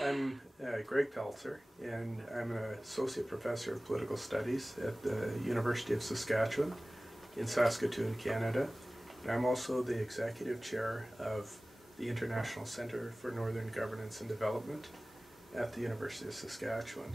I'm uh, Greg Poelzer, and I'm an associate professor of political studies at the University of Saskatchewan in Saskatoon, Canada. And I'm also the executive chair of the International Center for Northern Governance and Development at the University of Saskatchewan.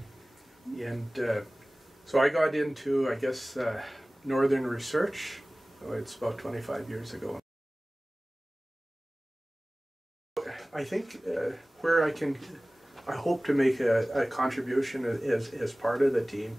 And uh, so I got into, I guess, uh, northern research. Oh, it's about 25 years ago. I think uh, where I can, I hope to make a, a contribution as, as part of the team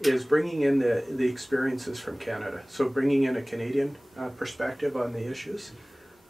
is bringing in the, the experiences from Canada. So bringing in a Canadian uh, perspective on the issues,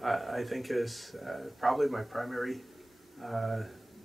uh, I think is uh, probably my primary uh,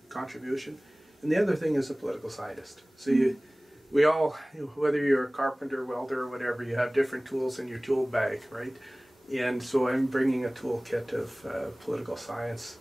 contribution. And the other thing is a political scientist. So you, we all, whether you're a carpenter, welder, or whatever, you have different tools in your tool bag, right? And so I'm bringing a toolkit of uh, political science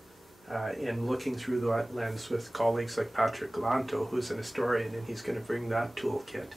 uh, and looking through that lens with colleagues like Patrick Galanto, who's an historian, and he's going to bring that toolkit.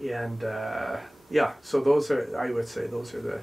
And uh, yeah, so those are, I would say, those are the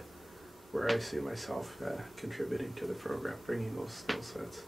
where I see myself uh, contributing to the program, bringing those skill sets.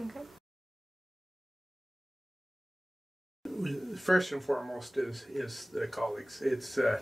Okay. First and foremost is is the colleagues. It's uh,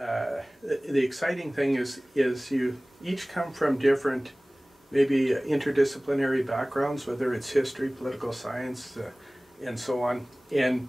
uh, the exciting thing is is you each come from different maybe interdisciplinary backgrounds, whether it's history, political science, uh, and so on, and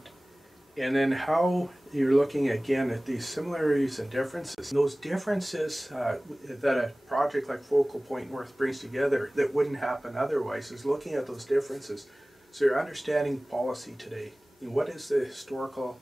and then how you're looking again at these similarities and differences. Those differences uh, that a project like Focal Point North brings together that wouldn't happen otherwise is looking at those differences. So you're understanding policy today. what is the historical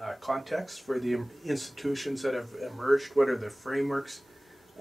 uh, context for the institutions that have emerged? What are the frameworks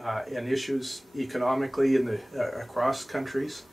uh, and issues economically in the uh, across countries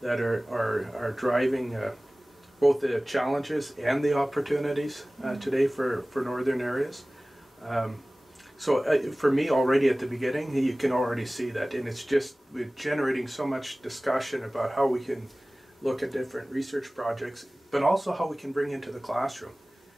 that are are, are driving uh, both the challenges and the opportunities uh, mm-hmm. today for for northern areas. Um, so uh, for me, already at the beginning, you can already see that, and it's just we're generating so much discussion about how we can look at different research projects, but also how we can bring into the classroom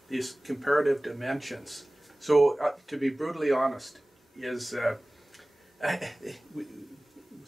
these comparative dimensions. So uh, to be brutally honest, is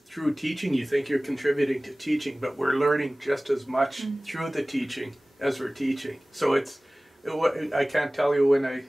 through teaching, you think you're contributing to teaching, but we're learning just as much mm. through the teaching as we're teaching. So it's, it, I can't tell you when I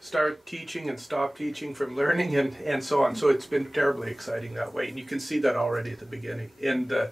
start teaching and stop teaching from learning and, and so on. So it's been terribly exciting that way. And you can see that already at the beginning. And uh,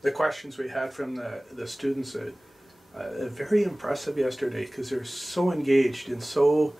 the questions we had from the, the students, uh, uh, very impressive yesterday because they're so engaged and so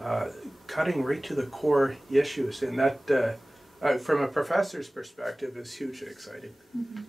uh, cutting right to the core issues. And that, uh, from a professor's perspective, is hugely exciting. Mm-hmm.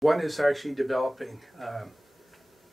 One is actually developing um,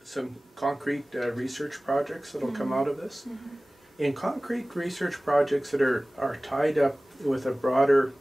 some concrete uh, research projects that'll mm-hmm. come out of this. Mm-hmm. In concrete research projects that are, are tied up with a broader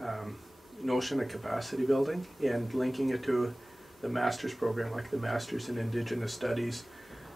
um, notion of capacity building and linking it to the master's program, like the Master's in Indigenous Studies,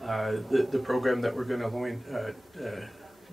uh, the, the program that we're going to uh, uh,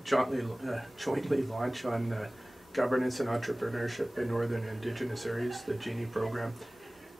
jointly, uh, jointly launch on uh, governance and entrepreneurship in northern indigenous areas, the Genie program.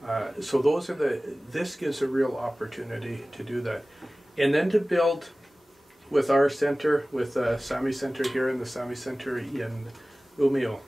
Uh, so those are the, this gives a real opportunity to do that. And then to build with our center, with the uh, Sami Center here and the Sami Center in Umeå,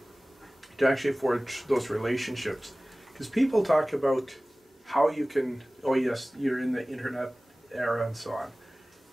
to actually forge those relationships. Because people talk about how you can, oh yes, you're in the internet era and so on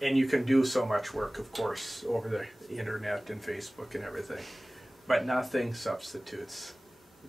and you can do so much work, of course, over the internet and Facebook and everything, but nothing substitutes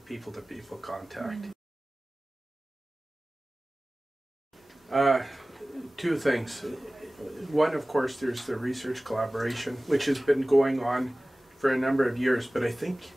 people to people contact. Mm. Uh, two things. One, of course, there's the research collaboration, which has been going on for a number of years, but I think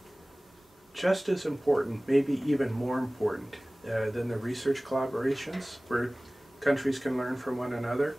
just as important, maybe even more important uh, than the research collaborations, where countries can learn from one another,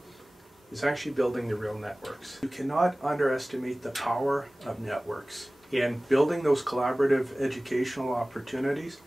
is actually building the real networks. You cannot underestimate the power of networks. And building those collaborative educational opportunities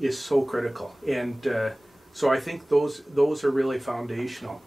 is so critical. And uh, so I think those those are really foundational.